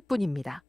30분입니다.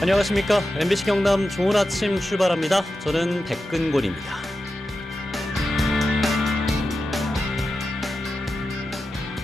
안녕하십니까. MBC 경남 좋은 아침 출발합니다. 저는 백근곤입니다.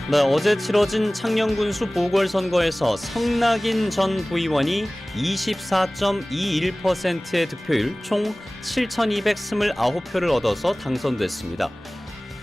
네, 어제 치러진 창녕군수 보궐선거에서 성낙인 전 도의원이 24.21%의 득표율 총 7,229표를 얻어서 당선됐습니다.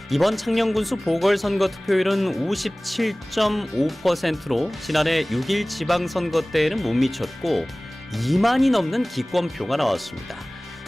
이번 창녕군수 보궐선거 투표율은 57.5%로 지난해 6일 지방선거 때에는 못 미쳤고 2만이 넘는 기권표가 나왔습니다.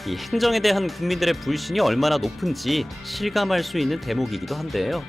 이 행정에 대한 국민들의 불신이 얼마나 높은지 실감할 수 있는 대목이기도 한데요.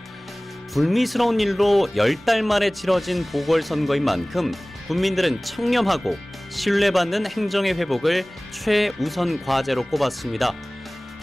불미스러운 일로 열달 만에 치러진 보궐선거인 만큼 국민들은 청렴하고 신뢰받는 행정의 회복을 최우선 과제로 꼽았습니다.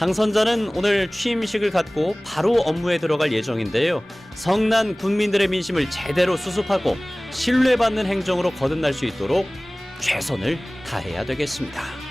당선자는 오늘 취임식을 갖고 바로 업무에 들어갈 예정인데요. 성난 국민들의 민심을 제대로 수습하고 신뢰받는 행정으로 거듭날 수 있도록 최선을 다해야 되겠습니다.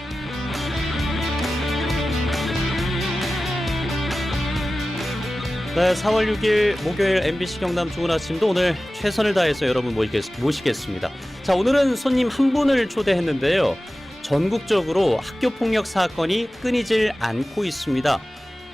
네, 4월 6일 목요일 MBC 경남 좋은 아침도 오늘 최선을 다해서 여러분 모시겠, 모시겠 습니다. 자, 오늘은 손님 한 분을 초대했는데요. 전국적으로 학교 폭력 사건이 끊이질 않고 있습니다.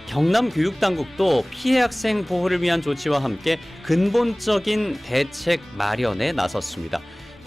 경남 교육 당국도 피해 학생 보호를 위한 조치와 함께 근본적인 대책 마련에 나섰습니다.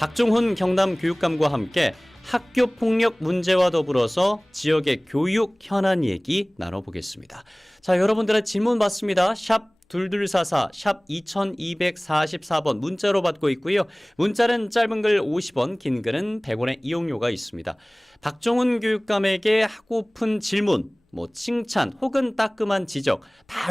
박종훈 경남 교육감과 함께 학교 폭력 문제와 더불어서 지역의 교육 현안 얘기 나눠보겠습니다. 자, 여러분들의 질문 받습니다. 샵 둘둘사사 샵 2244번 문자로 받고 있고요. 문자는 짧은 글 50원, 긴 글은 100원의 이용료가 있습니다. 박종훈 교육감에게 하고픈 질문, 뭐 칭찬 혹은 따끔한 지적 다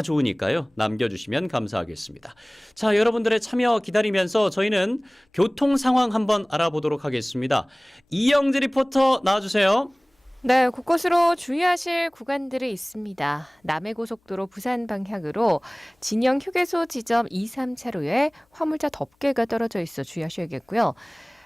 좋으니까요. 남겨주시면 감사하겠습니다. 자, 여러분들의 참여 기다리면서 저희는 교통 상황 한번 알아보도록 하겠습니다. 이영지 리포터 나와주세요. 네, 곳곳으로 주의하실 구간들이 있습니다. 남해고속도로 부산 방향으로 진영 휴게소 지점 2, 3차로에 화물차 덮개가 떨어져 있어 주의하셔야겠고요.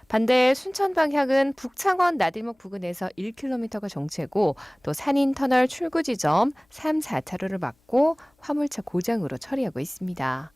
반대 순천 방향은 북창원 나들목 부근에서 1km가 정체고 또 산인터널 출구 지점 3, 4차로를 막고 화물차 고장으로 처리하고 있습니다.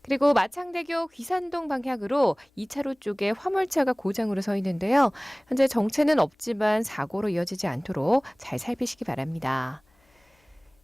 그리고 마창대교 귀산동 방향으로 2차로 쪽에 화물차가 고장으로 서 있는데요. 현재 정체는 없지만 사고로 이어지지 않도록 잘 살피시기 바랍니다.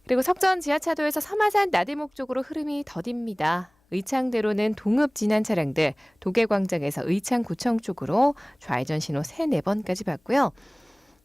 그리고 석전 지하차도에서 서마산 나들목 쪽으로 흐름이 더딥니다. 의창대로는 동읍 지난 차량들 도계광장에서 의창구청 쪽으로 좌회전 신호 3, 4번까지 봤고요.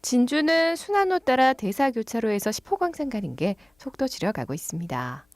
진주는 순환로 따라 대사교차로에서 10호광장 가는 게 속도 줄여가고 있습니다.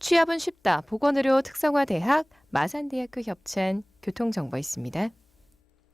취업은 쉽다. 보건의료 특성화대학 마산대학교 협찬 교통정보 있습니다.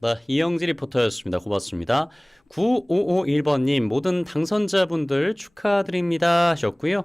네, 이영지 리포터였습니다. 고맙습니다. 9551번님, 모든 당선자분들 축하드립니다. 하셨고요.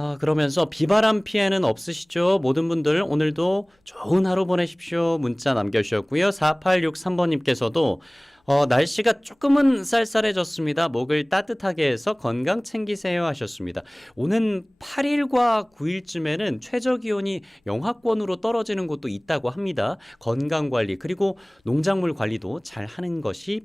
아, 그러면서 비바람 피해는 없으시죠? 모든 분들 오늘도 좋은 하루 보내십시오. 문자 남겨주셨고요. 4863번님께서도 어, 날씨가 조금은 쌀쌀해졌습니다. 목을 따뜻하게 해서 건강 챙기세요 하셨습니다. 오는 8일과 9일쯤에는 최저 기온이 영하권으로 떨어지는 곳도 있다고 합니다. 건강 관리 그리고 농작물 관리도 잘 하는 것이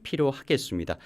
필요하겠습니다.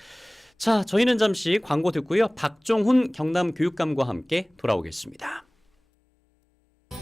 자, 저희는 잠시 광고 듣고요. 박종훈 경남 교육감과 함께 돌아오겠습니다.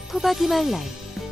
토박이말 날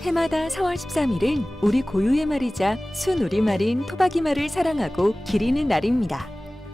해마다 4월 13일은 우리 고유의 말이자 순우리말인 토박이말을 사랑하고 기리는 날입니다.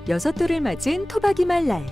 여섯 돌을 맞은 토박이말 날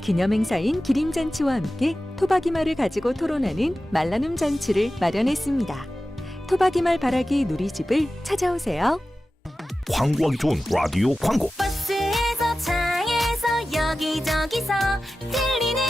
기념행사인 기림잔치와 함께 토박이말을 가지고 토론하는 말나눔 잔치를 마련했습니다. 토박이말 바라기 누리집을 찾아오세요. 광고하기 좋은 라디오 광고 차에서 여기저기서 들리는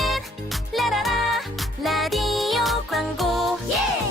라라라 라디오 광고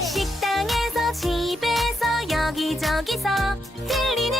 식당에서 집에서 여기저기서 들리는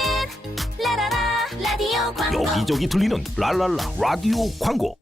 라라라 라디오 광고 여기저기 들리는 랄랄라 라디오 광고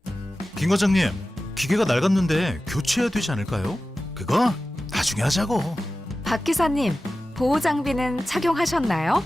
김 과장님, 기계가 낡았는데 교체해야 되지 않을까요? 그거 나중에 하자고. 박 기사님, 보호 장비는 착용하셨나요?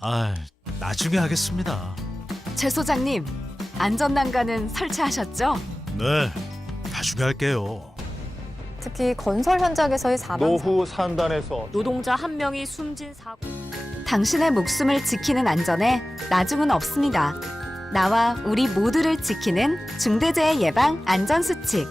아, 나중에 하겠습니다. 최 소장님, 안전 난간은 설치하셨죠? 네, 나중에 할게요. 특히 건설 현장에서의 사망 노후 산단에서 노동자 한 명이 숨진 사고. 당신의 목숨을 지키는 안전에 나중은 없습니다. 나와 우리 모두를 지키는 중대재해 예방 안전수칙.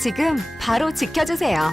지금 바로 지켜주세요.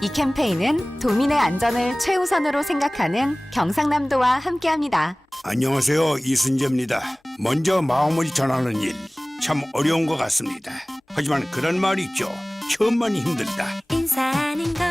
이 캠페인은 도민의 안전을 최우선으로 생각하는 경상남도와 함께합니다. 안녕하세요 이순재입니다. 먼저 마음을 전하는 일 참 어려운 것 같습니다. 하지만 그런 말이 있죠. 처음만 힘들다. 인사하는 거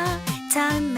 처음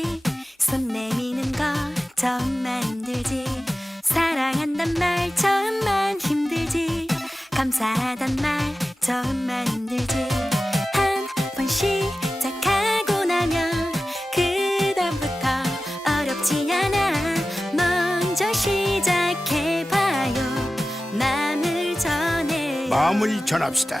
전합시다.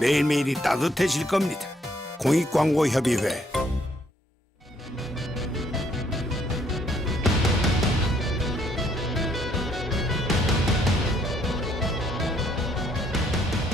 매일매일이 따뜻해질 겁니다. 공익광고협의회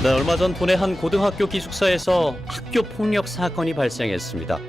네, 얼마 전 도내 한 고등학교 기숙사에서 학교 폭력 사건이 발생했습니다.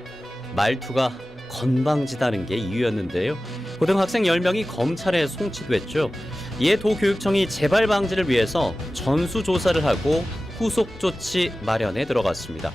말투가 건방지다는 게 이유였는데요. 고등학생 10명이 검찰에 송치됐죠. 이에 도교육청이 재발 방지를 위해서 전수조사를 하고 후속 조치 마련에 들어갔습니다.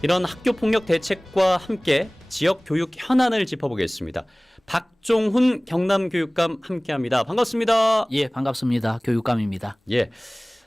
이런 학교 폭력 대책과 함께 지역 교육 현안을 짚어보겠습니다. 박종훈 경남 교육감 함께합니다. 반갑습니다. 예, 반갑습니다. 교육감입니다. 예.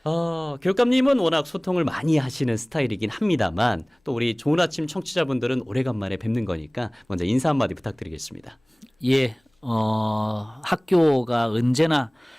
어, 교육감님은 워낙 소통을 많이 하시는 스타일이긴 합니다만 또 우리 좋은 아침 청취자분들은 오래간만에 뵙는 거니까 먼저 인사 한마디 부탁드리겠습니다. 예, 어, 학교가 언제나 어,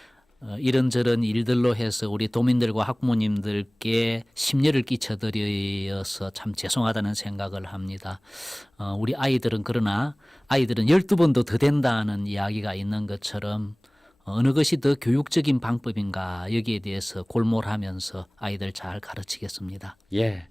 이런저런 일들로 해서 우리 도민들과 학부모님들께 심려를 끼쳐드려서 참 죄송하다는 생각을 합니다. 어, 우리 아이들은 그러나 아이들은 12번도 더 된다는 이야기가 있는 것처럼 어느 것이 더 교육적인 방법인가 여기에 대해서 골몰하면서 아이들 잘 가르치겠습니다. 예.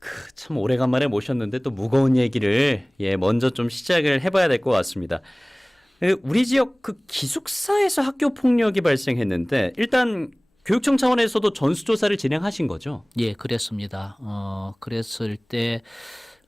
그 참 오래간만에 모셨는데 또 무거운 얘기를 예, 먼저 좀 시작을 해봐야 될 것 같습니다. 에, 우리 지역 그 기숙사에서 학교 폭력이 발생했는데 일단 교육청 차원에서도 전수조사를 진행하신 거죠? 예, 그랬습니다. 어, 그랬을 때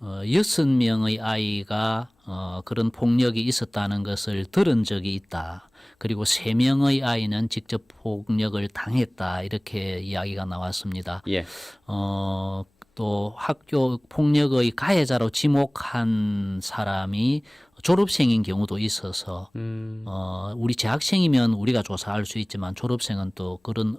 어, 여섯 명의 아이가 어, 그런 폭력이 있었다는 것을 들은 적이 있다. 그리고 세 명의 아이는 직접 폭력을 당했다. 이렇게 이야기가 나왔습니다. 예. 어, 또 학교 폭력의 가해자로 지목한 사람이 졸업생인 경우도 있어서 음. 어, 우리 재학생이면 우리가 조사할 수 있지만 졸업생은 또 그런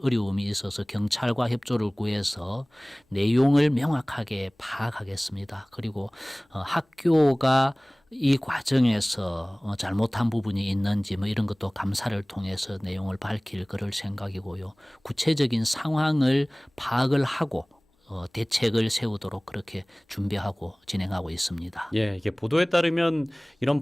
어려움이 있어서 경찰과 협조를 구해서 내용을 명확하게 파악하겠습니다. 그리고 어, 학교가 이 과정에서 어, 잘못한 부분이 있는지 뭐 이런 것도 감사를 통해서 내용을 밝힐 그럴 생각이고요. 구체적인 상황을 파악을 하고 어, 대책을 세우도록 그렇게 준비하고 진행하고 있습니다. 예, 이게 보도에 따르면 이런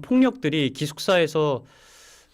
폭력들이 기숙사에서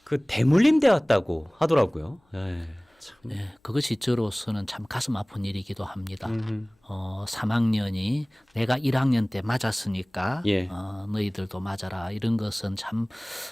그 대물림되었다고 하더라고요. 예, 참. 네, 그것이 저로서는 참 가슴 아픈 일이기도 합니다. 음흠. 어, 3학년이 내가 1학년 때 맞았으니까 예. 어, 너희들도 맞아라 이런 것은 참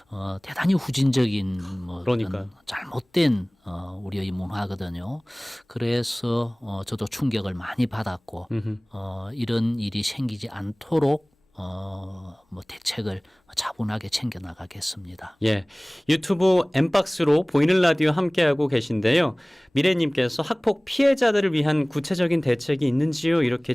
어, 대단히 후진적인 뭐 그러니까요. 잘못된 어, 우리의 문화거든요. 그래서 어, 저도 충격을 많이 받았고 음흠. 어, 이런 일이 생기지 않도록 어, 뭐 대책을 차분하게 챙겨 나가겠습니다. 예, 유튜브 엠박스로 보이는 라디오 함께하고 계신데요. 미래님께서 학폭 피해자들을 위한 구체적인 대책이 있는지요? 이렇게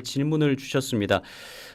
질문을 주셨습니다.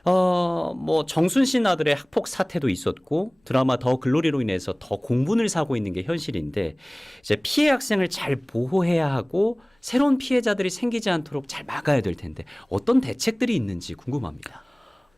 어, 뭐 정순 씨 아들의 학폭 사태도 있었고 드라마 더 글로리로 인해서 더 공분을 사고 있는 게 현실인데 이제 피해 학생을 잘 보호해야 하고 새로운 피해자들이 생기지 않도록 잘 막아야 될 텐데 어떤 대책들이 있는지 궁금합니다.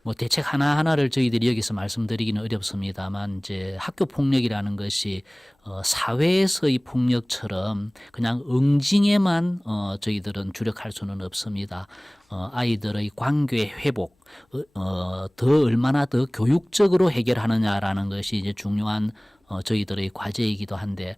뭐 대책 하나 하나를 저희들이 여기서 말씀드리기는 어렵습니다만 이제 학교 폭력이라는 것이 어, 사회에서의 폭력처럼 그냥 응징에만 어, 저희들은 주력할 수는 없습니다. 어, 아이들의 관계 회복, 어, 어, 더 얼마나 더 교육적으로 해결하느냐라는 것이 이제 중요한 어, 저희들의 과제이기도 한데 어,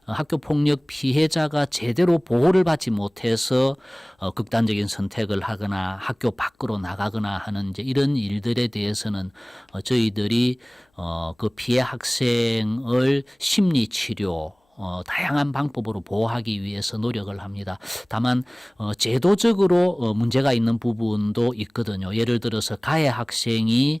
학교 폭력 피해자가 제대로 보호를 받지 못해서 어, 극단적인 선택을 하거나 학교 밖으로 나가거나 하는 이제 이런 일들에 대해서는 어, 저희들이 어, 그 피해 학생을 심리 치료 어, 다양한 방법으로 보호하기 위해서 노력을 합니다. 다만 어, 제도적으로 어, 문제가 있는 부분도 있거든요. 예를 들어서 가해 학생이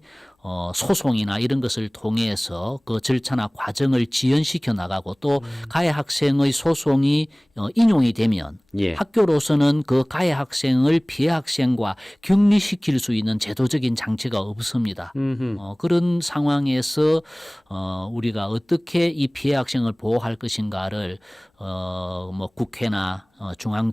어, 소송이나 이런 것을 통해서 그 절차나 과정을 지연시켜 나가고 또 가해 학생의 소송이 어, 인용이 되면 예. 학교로서는 그 가해 학생을 피해 학생과 격리시킬 수 있는 제도적인 장치가 없습니다. 음흠. 어, 그런 상황에서 어, 우리가 어떻게 이 피해 학생을 보호할 것인가를 어, 뭐 국회나 어, 중앙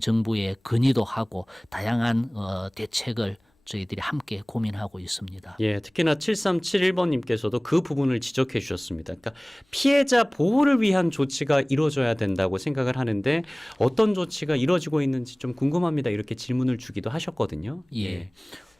정부에 건의도 하고 다양한 어, 대책을 저희들이 함께 고민하고 있습니다. 예, 특히나 7371번님께서도 그 부분을 지적해 주셨습니다. 그러니까 피해자 보호를 위한 조치가 이루어져야 된다고 생각을 하는데 어떤 조치가 이루어지고 있는지 좀 궁금합니다. 이렇게 질문을 주기도 하셨거든요. 예.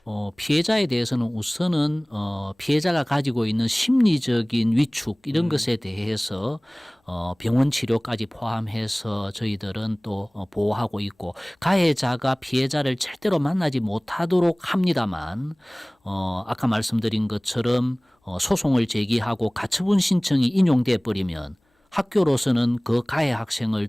어, 피해자에 대해서는 우선은 어, 피해자가 가지고 있는 심리적인 위축 이런 것에 대해서 어, 병원 치료까지 포함해서 저희들은 또 어, 보호하고 있고 가해자가 피해자를 절대로 만나지 못하도록 합니다만 어, 아까 말씀드린 것처럼 어, 소송을 제기하고 가처분 신청이 인용돼 버리면 학교로서는 그 가해 학생을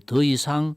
더 이상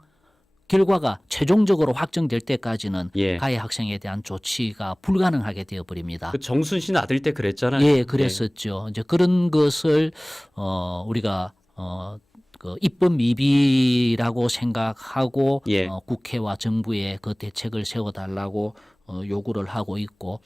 결과가 최종적으로 확정될 때까지는 예. 가해 학생에 대한 조치가 불가능하게 되어 버립니다. 그 정순신 아들 때 그랬잖아요. 예, 그랬었죠. 이제 그런 것을 어 우리가 어 그 입법 미비라고 생각하고 예. 어, 국회와 정부에 그 대책을 세워 달라고 어, 요구를 하고 있고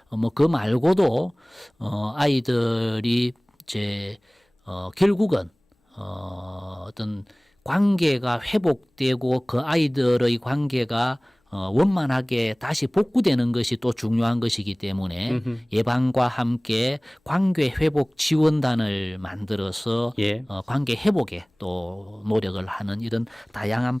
어, 뭐그 말고도 어 아이들이 이제 어 결국은 어 어떤 관계가 회복되고 그 아이들의 관계가 어, 원만하게 다시 복구되는 것이 또 중요한 것이기 때문에 음흠. 예방과 함께 관계 회복 지원단을 만들어서 예. 어, 관계 회복에 또 노력을 하는 이런 다양한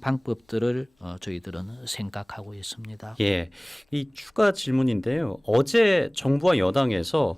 방법들을 어, 저희들은 생각하고 있습니다. 예. 이 추가 질문인데요. 어제 정부와 여당에서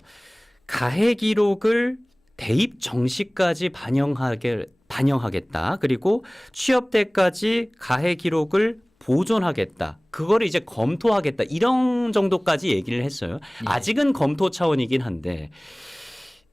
가해 기록을 대입 정시까지 반영하게 반영하겠다. 그리고 취업 때까지 가해 기록을 보존하겠다. 그거를 이제 검토하겠다. 이런 정도까지 얘기를 했어요. 예. 아직은 검토 차원이긴 한데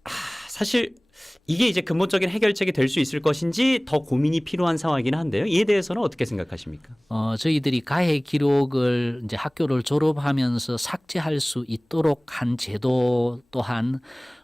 아, 사실 이게 이제 근본적인 해결책이 될 수 있을 것인지 더 고민이 필요한 상황이긴 한데요. 이에 대해서는 어떻게 생각하십니까? 어, 저희들이 가해 기록을 이제 학교를 졸업하면서 삭제할 수 있도록 한 제도 또한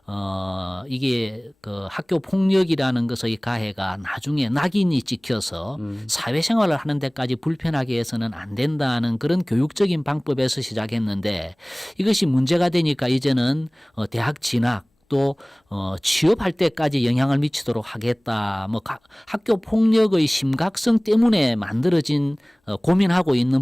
어, 이게 그 학교 폭력이라는 것의 가해가 나중에 낙인이 찍혀서 음. 사회생활을 하는 데까지 불편하게 해서는 안 된다는 그런 교육적인 방법에서 시작했는데 이것이 문제가 되니까 이제는 어, 대학 진학 또 어, 취업할 때까지 영향을 미치도록 하겠다. 뭐 가, 학교 폭력의 심각성 때문에 만들어진 어, 고민하고 있는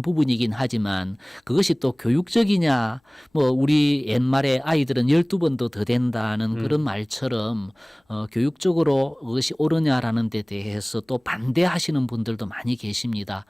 부분이긴 하지만 그것이 또 교육적이냐 뭐 우리 옛말에 아이들은 12번도 더 된다는 그런 말처럼 어, 교육적으로 그것이 옳으냐라는 데 대해서 또 반대하시는 분들도 많이 계십니다.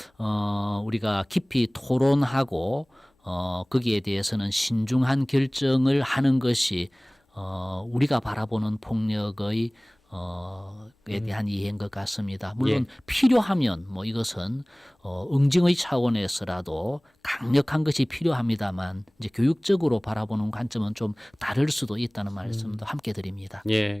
어, 우리가 깊이 토론하고 어, 거기에 대해서는 신중한 결정을 하는 것이 어, 우리가 바라보는 폭력의 어, 에 대한 이해인 것 같습니다. 물론 필요하면 뭐 이것은 어, 응징의 차원에서라도 강력한 것이 필요합니다만 이제 교육적으로 바라보는 관점은 좀 다를 수도 있다는 말씀도 함께 드립니다. 예,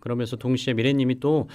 그러면서 동시에 미래님이 또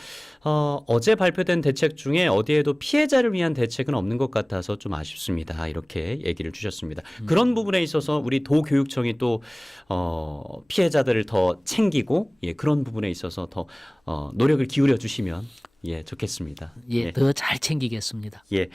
어, 어제 발표된 대책 중에 어디에도 피해자를 위한 대책은 없는 것 같아서 좀 아쉽습니다. 이렇게 얘기를 주셨습니다. 그런 부분에 있어서 우리 도교육청이 또 어, 피해자들을 더 챙기고 예, 그런 부분에 있어서 더 어, 노력을 기울여 주시면 예, 좋겠습니다. 예, 더잘 챙기겠습니다. 예.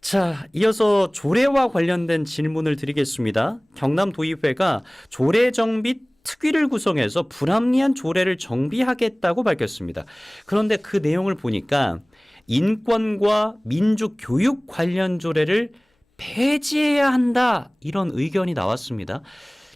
자, 이어서 조례와 관련된 질문을 드리겠습니다. 경남 도의회가 조례 정 비 특위를 구성해서 불합리한 조례를 정비하겠다고 밝혔습니다. 그런데 그 내용을 보니까 인권과 민주 교육 관련 조례를 폐지해야 한다 이런 의견이 나왔습니다.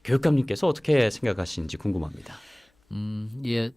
교육감님께서 어떻게 생각하시는지 궁금합니다. 음, 예,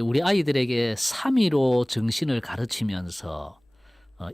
우리 아이들에게 3.15 정신을 가르치면서 어,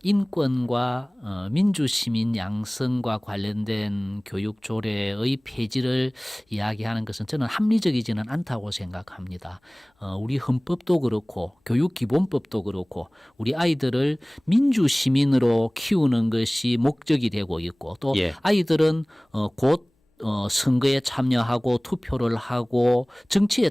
인권과 어, 민주시민 양성과 관련된 교육 조례의 폐지를 이야기하는 것은 저는 합리적이지는 않다고 생각합니다. 어, 우리 헌법도 그렇고 교육 기본법도 그렇고 우리 아이들을 민주 시민으로 키우는 것이 목적이 되고 있고 또 예. 아이들은 어, 곧 어, 선거에 참여하고 투표를 하고 정치에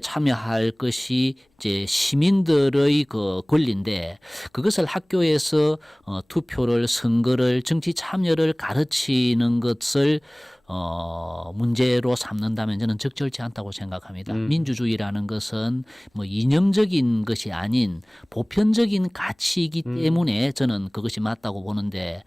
참여할 것이 이제 시민들의 그 권리인데 그것을 학교에서 어, 투표를 선거를 정치 참여를 가르치는 것을 어, 문제로 삼는다면 저는 적절치 않다고 생각합니다. 음. 민주주의라는 것은 뭐 이념적인 것이 아닌 보편적인 가치이기 음. 때문에 저는 그것이 맞다고 보는데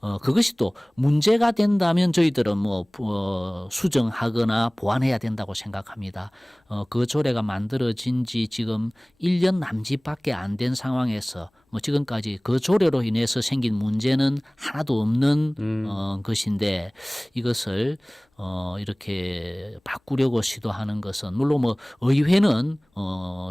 어, 그것이 또 문제가 된다면 저희들은 뭐 어, 수정하거나 보완해야 된다고 생각합니다. 어, 그 조례가 만들어진 지 지금 1년 남짓밖에 안 된 상황에서 뭐 지금까지 그 조례로 인해서 생긴 문제는 하나도 없는 음. 어, 것인데 이것을 어, 이렇게 바꾸려고 시도하는 것은 물론 뭐 의회는 어,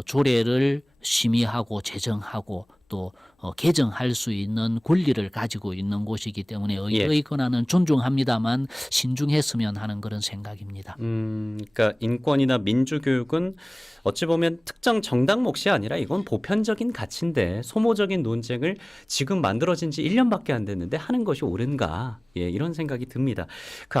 조례를 심의하고 제정하고 또 어, 개정할 수 있는 권리를 가지고 있는 곳이기 때문에 의회의 권한은 존중합니다만 신중했으면 하는 그런 생각입니다. 음, 그러니까 인권이나 민주교육은 어찌 보면 특정 정당 몫이 아니라 이건 보편적인 가치인데 소모적인 논쟁을 지금 만들어진 지 1년밖에 안 됐는데 하는 것이 옳은가? 예, 이런 생각이 듭니다. 그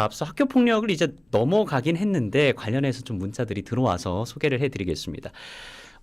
앞서 학교 폭력을 이제 넘어가긴 했는데 관련해서 좀 문자들이 들어와서 소개를 해 드리겠습니다.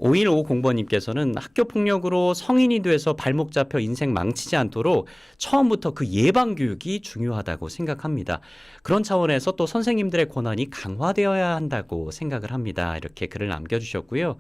5150번님께서는 학교 폭력으로 성인이 돼서 발목 잡혀 인생 망치지 않도록 처음부터 그 예방 교육이 중요하다고 생각합니다. 그런 차원에서 또 선생님들의 권한이 강화되어야 한다고 생각을 합니다. 이렇게 글을 남겨주셨고요.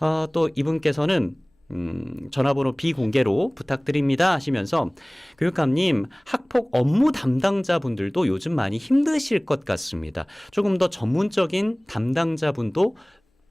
어, 또 이분께서는 음, 전화번호 비공개로 부탁드립니다 하시면서 교육감님 학폭 업무 담당자분들도 요즘 많이 힘드실 것 같습니다. 조금 더 전문적인 담당자분도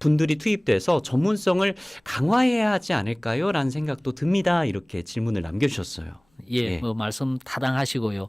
분들이 투입돼서 전문성을 강화해야 하지 않을까요? 라는 생각도 듭니다. 이렇게 질문을 남겨주셨어요. 예, 예. 뭐 말씀 타당하시고요.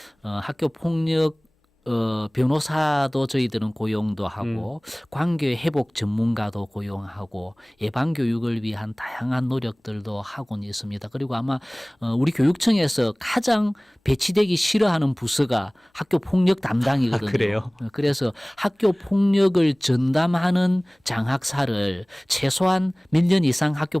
어, 학교 폭력 어, 변호사도 저희들은 고용도 하고 관계 회복 전문가도 고용하고 예방 교육을 위한 다양한 노력들도 하고는 있습니다. 그리고 아마 어, 우리 교육청에서 가장 배치되기 싫어하는 부서가 학교 폭력 담당이거든요. 아, 그래요? 어, 그래서 학교 폭력을 전담하는 장학사를 최소한 몇 년 이상 학교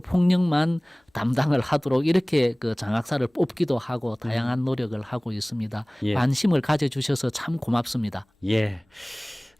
폭력만 담당을 하도록 이렇게 그 장학사를 뽑기도 하고 다양한 노력을 하고 있습니다. 예. 관심을 가져주셔서 참 고맙습니다. 예.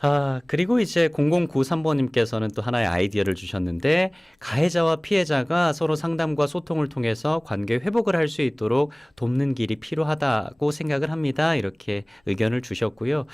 아, 그리고 이제 0093번님께서는 또 하나의 아이디어를 주셨는데, 가해자와 피해자가 서로 상담과 소통을 통해서 관계 회복을 할 수 있도록 돕는 길이 필요하다고 생각을 합니다. 이렇게 의견을 주셨고요.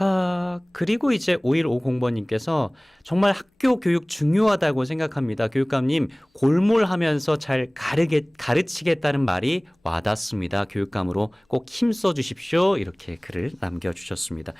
아, 그리고 이제 5150번님께서 정말 학교 교육 중요하다고 생각합니다. 교육감님, 골몰하면서 잘 가르게, 가르치겠다는 말이 와닿습니다. 교육감으로 꼭 힘써 주십시오. 이렇게 글을 남겨주셨습니다.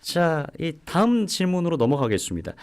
자, 이 다음 질문으로 넘어가겠습니다.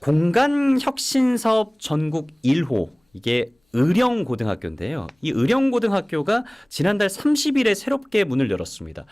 공간 혁신 사업 전국 1호. 이게 의령고등학교인데요. 이 의령고등학교가 지난달 30일에 새롭게 문을 열었습니다.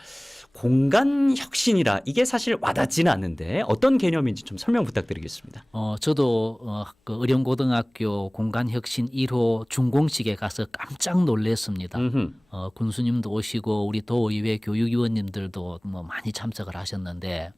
공간 혁신이라 이게 사실 와닿지는 않는데 어떤 개념인지 좀 설명 부탁드리겠습니다. 어, 저도 어, 그 의령고등학교 공간 혁신 1호 준공식에 가서 깜짝 놀랐습니다. 음흠. 어, 군수님도 오시고 우리 도의회 교육위원님들도 뭐 많이 참석을 하셨는데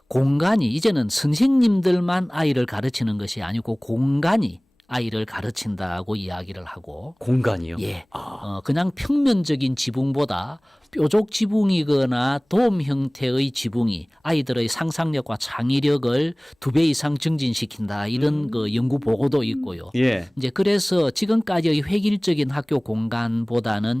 공간이 이제는 선생님들만 아이를 가르치는 것이 아니고 공간이 아이를 가르친다고 이야기를 하고 공간이요. 예. 어, 그냥 평면적인 지붕보다 뾰족 지붕이거나 돔 형태의 지붕이 아이들의 상상력과 창의력을 두 배 이상 증진시킨다. 이런 그 연구 보고도 있고요. 예. 이제 그래서 지금까지의 획일적인 학교 공간보다는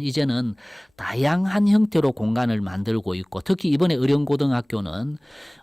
이제는 다양한 형태로 공간을 만들고 있고 특히 이번에 의령고등학교는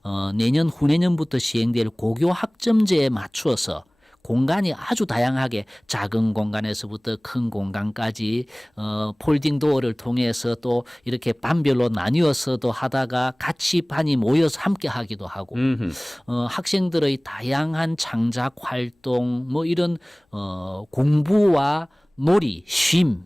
어, 내년 후내년부터 시행될 고교 학점제에 맞추어서 공간이 아주 다양하게 작은 공간에서부터 큰 공간까지 어, 폴딩 도어를 통해서 또 이렇게 반별로 나뉘어서도 하다가 같이 반이 모여서 함께 하기도 하고 음흠. 어, 학생들의 다양한 창작 활동 뭐 이런 어, 공부와 놀이, 쉼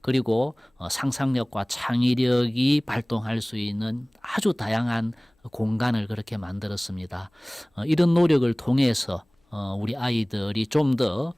그리고 어, 상상력과 창의력이 발동할 수 있는 아주 다양한 공간을 그렇게 만들었습니다. 어, 이런 노력을 통해서 어, 우리 아이들이 좀 더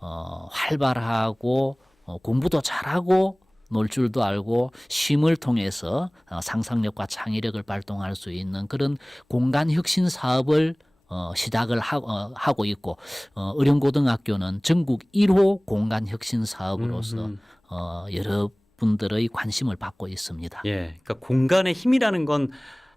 어, 활발하고 어, 공부도 잘하고 놀 줄도 알고 쉼을 통해서 어, 상상력과 창의력을 발동할 수 있는 그런 공간 혁신 사업을 어, 시작을 하, 어, 하고 있고 어, 의령고등학교는 전국 1호 공간 혁신 사업으로서 음흠. 어, 여러 분들의 관심을 받고 있습니다. 예. 그러니까 공간의 힘이라는 건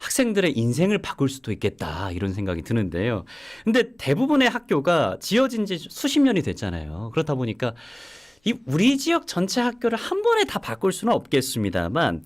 학생들의 인생을 바꿀 수도 있겠다 이런 생각이 드는데요. 근데 대부분의 학교가 지어진 지 수십 년이 됐잖아요. 그렇다 보니까 이 우리 지역 전체 학교를 한 번에 다 바꿀 수는 없겠습니다만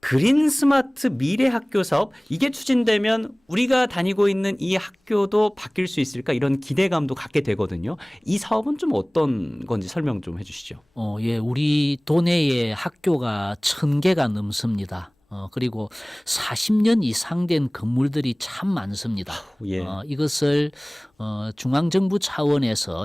그린 스마트 미래 학교 사업 이게 추진되면 우리가 다니고 있는 이 학교도 바뀔 수 있을까 이런 기대감도 갖게 되거든요. 이 사업은 좀 어떤 건지 설명 좀 해주시죠. 어, 예, 우리 도내에 학교가 천 개가 넘습니다. 어, 그리고 40년 이상 된 건물들이 참 많습니다. 예. 어, 이것을 어, 중앙정부 차원에서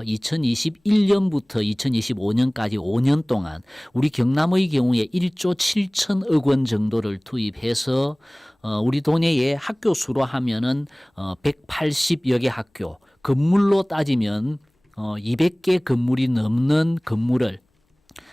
2021년부터 2025년까지 5년 동안 우리 경남의 경우에 1조 7천억 원 정도를 투입해서 어, 우리 도내에 학교 수로 하면은 어, 180여 개 학교 건물로 따지면 어, 200개 건물이 넘는 건물을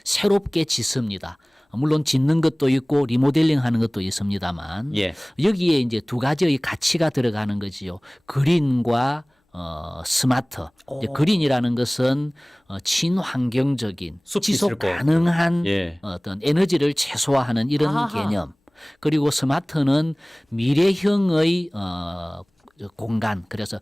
새롭게 짓습니다. 물론 짓는 것도 있고 리모델링 하는 것도 있습니다만 예. 여기에 이제 두 가지의 가치가 들어가는 거지요. 그린과 어, 스마트. 그린이라는 것은 어, 친환경적인 지속. 가능한 예. 어떤 에너지를 최소화하는 이런 아하. 개념. 그리고 스마트는 미래형의 어, 저 공간 그래서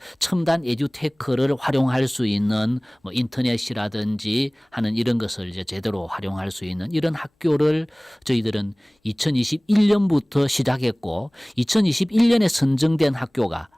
첨단 에듀테크를 활용할 수 있는 뭐 인터넷이라든지 하는 이런 것을 이제 제대로 활용할 수 있는 이런 학교를 저희들은 2021년부터 시작했고 2021년에 선정된 학교가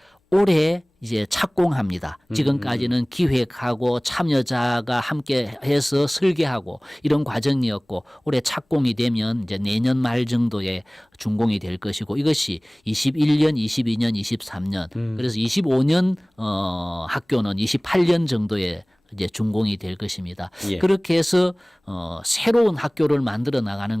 올해 이제 착공합니다. 지금까지는 기획하고 참여자가 함께 해서 설계하고 이런 과정이었고 올해 착공이 되면 이제 내년 말 정도에 준공이 될 것이고 이것이 21년, 22년, 23년 음. 그래서 25년 어 학교는 28년 정도에 이제 준공이 될 것입니다. 예. 그렇게 해서 어 새로운 학교를 만들어 나가는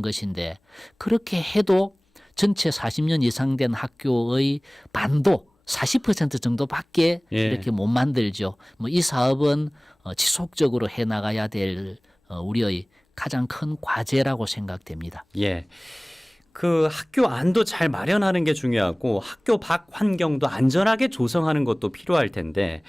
것인데 그렇게 해도 전체 40년 이상 된 학교의 반도 40% 정도밖에 예. 이렇게 못 만들죠. 뭐 이 사업은 어, 지속적으로 해 나가야 될 어, 우리의 가장 큰 과제라고 생각됩니다. 예. 그 학교 안도 잘 마련하는 게 중요하고 학교 밖 환경도 안전하게 조성하는 것도 필요할 텐데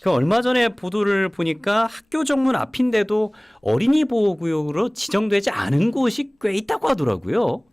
그 얼마 전에 보도를 보니까 학교 정문 앞인데도 어린이 보호구역으로 지정되지 않은 곳이 꽤 있다고 하더라고요.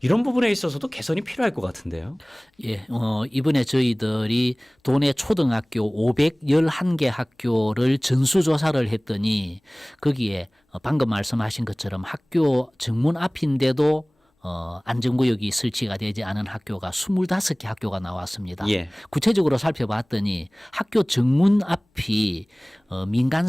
이런 부분에 있어서도 개선이 필요할 것 같은데요. 예, 어, 이번에 저희들이 도내 초등학교 511개 학교를 전수조사를 했더니 거기에 어, 방금 말씀하신 것처럼 학교 정문 앞인데도 어, 안전구역이 설치가 되지 않은 학교가 25개 학교가 나왔습니다. 예. 구체적으로 살펴봤더니 학교 정문 앞이 어, 민간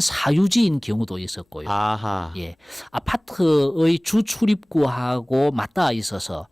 사유지인 경우도 있었고요. 아하. 예, 아파트의 주 출입구하고 맞닿아 있어서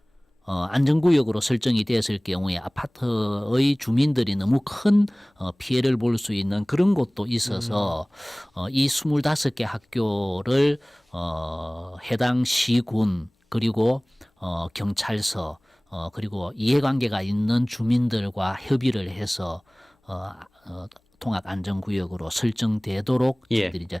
어, 안전구역으로 설정이 됐을 경우에 아파트의 주민들이 너무 큰 어, 피해를 볼 수 있는 그런 곳도 있어서 어, 이 25개 학교를 어, 해당 시군 그리고 어, 경찰서 어, 그리고 이해관계가 있는 주민들과 협의를 해서 어, 어, 통합 안전구역으로 설정되도록 예. 저희들이 이제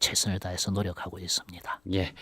최선을 다해서 노력하고 있습니다. 예.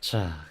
자,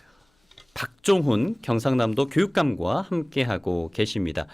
박종훈 경상남도 교육감과 함께하고 계십니다.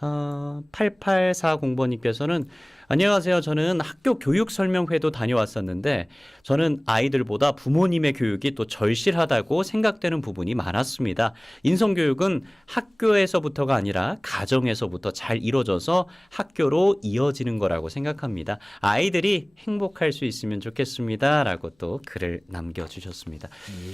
어, 8840번님께서는 안녕하세요. 저는 학교 교육 설명회도 다녀왔었는데 저는 아이들보다 부모님의 교육이 또 절실하다고 생각되는 부분이 많았습니다. 인성 교육은 학교에서부터가 아니라 가정에서부터 잘 이루어져서 학교로 이어지는 거라고 생각합니다. 아이들이 행복할 수 있으면 좋겠습니다. 라고 또 글을 남겨 주셨습니다.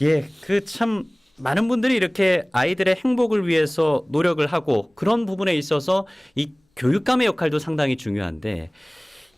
예, 그참 많은 분들이 이렇게 아이들의 행복을 위해서 노력을 하고 그런 부분에 있어서 이 교육감의 역할도 상당히 중요한데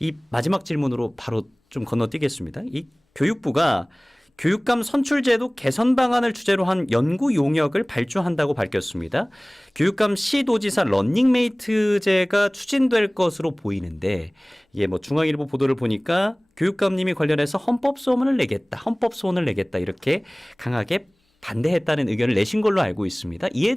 이 마지막 질문으로 바로 좀 건너뛰겠습니다. 이 교육부가 교육감 선출제도 개선 방안을 주제로 한 연구 용역을 발주한다고 밝혔습니다. 교육감 시도지사 런닝메이트제가 추진될 것으로 보이는데 이게 뭐 중앙일보 보도를 보니까 교육감님이 관련해서 헌법 소원을 내겠다, 헌법 소원을 내겠다 이렇게 강하게 반대했다는 의견을 내신 걸로 알고 있습니다. 이에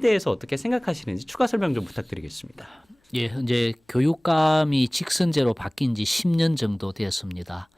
대해서 어떻게 생각하시는지 추가 설명 좀 부탁드리겠습니다. 예, 이제 교육감이 직선제로 바뀐 지 10년 정도 되었습니다.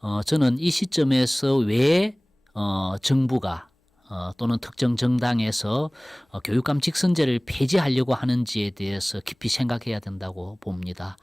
어, 저는 이 시점에서 왜 어, 정부가 어, 또는 특정 정당에서 어, 교육감 직선제를 폐지하려고 하는지에 대해서 깊이 생각해야 된다고 봅니다.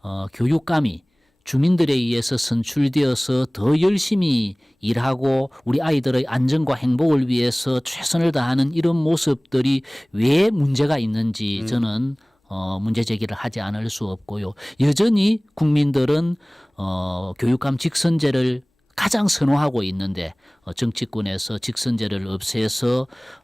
어, 교육감이 주민들에 의해서 선출되어서 더 열심히 일하고 우리 아이들의 안전과 행복을 위해서 최선을 다하는 이런 모습들이 왜 문제가 있는지 저는 어, 문제 제기를 하지 않을 수 없고요. 여전히 국민들은 어, 교육감 직선제를 가장 선호하고 있는데 어, 정치권에서 직선제를 없애서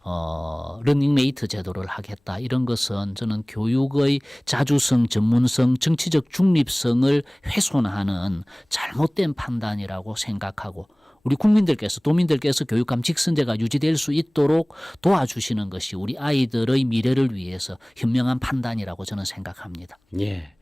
어, 러닝메이트 제도를 하겠다 이런 것은 저는 교육의 자주성, 전문성, 정치적 중립성을 훼손하는 잘못된 판단이라고 생각하고 우리 국민들께서 도민들께서 교육감 직선제가 유지될 수 있도록 도와주시는 것이 우리 아이들의 미래를 위해서 현명한 판단이라고 저는 생각합니다. 예.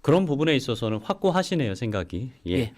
그런 부분에 있어서는 확고하시네요, 생각이. 예. 예.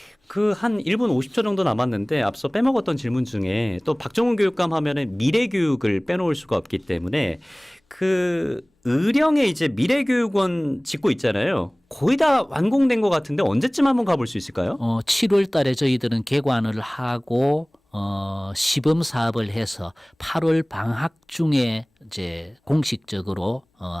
그한 1분 50초 정도 남았는데 앞서 빼먹었던 질문 중에 또 박정훈 교육감 하면은 미래 교육을 빼놓을 수가 없기 때문에 그 의령에 이제 미래 교육원 짓고 있잖아요. 거의 다 완공된 것 같은데 언제쯤 한번 가볼 수 있을까요? 어, 7월 달에 저희들은 개관을 하고 어, 시범 사업을 해서 8월 방학 중에 이제 공식적으로 어,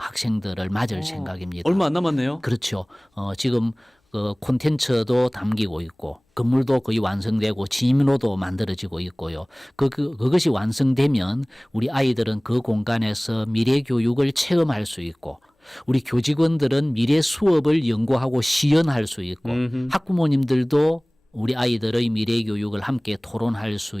학생들을 맞을 생각입니다. 얼마 안 남았네요. 그렇죠. 어, 지금 그 콘텐츠도 담기고 있고 건물도 거의 완성되고 진로도 만들어지고 있고요. 그, 그 그것이 완성되면 우리 아이들은 그 공간에서 미래 교육을 체험할 수 있고 우리 교직원들은 미래 수업을 연구하고 시연할 수 있고 음흠. 학부모님들도 우리 아이들의 미래 교육을 함께 토론할 수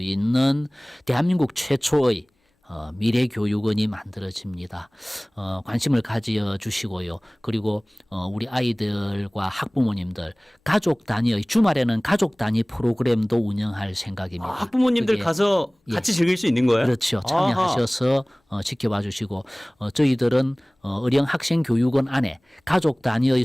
있는 대한민국 최초의 어, 미래 교육원이 만들어집니다. 어, 관심을 가져 주시고요. 그리고 어, 우리 아이들과 학부모님들 가족 단위의 주말에는 가족 단위 프로그램도 운영할 생각입니다. 아, 학부모님들 가서 예. 같이 즐길 수 있는 거예요? 그렇죠. 참여하셔서 어, 지켜봐 주시고 어, 저희들은 어, 의령 학생 교육원 안에 가족 단위의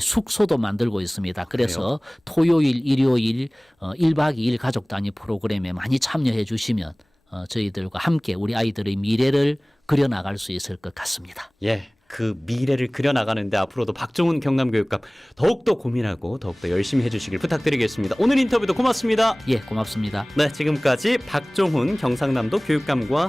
숙소도 만들고 있습니다. 그래서 토요일, 일요일 어, 1박 2일 가족 단위 프로그램에 많이 참여해 주시면 어, 저희들과 함께 우리 아이들의 미래를 그려 나갈 수 있을 것 같습니다. 예. 그 미래를 그려나가는데 앞으로도 박정훈 경남교육감 더욱더 고민하고 더욱더 열심히 해주시길 부탁드리겠습니다. 오늘 인터뷰도 고맙습니다. 예, 고맙습니다. 네, 지금까지 박종훈 경상남도 교육감과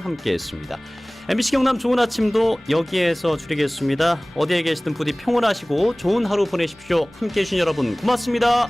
함께했습니다. MBC 경남 좋은 아침도 여기에서 줄이겠습니다. 어디에 계시든 부디 평온하시고 좋은 하루 보내십시오. 함께해 주신 여러분 고맙습니다.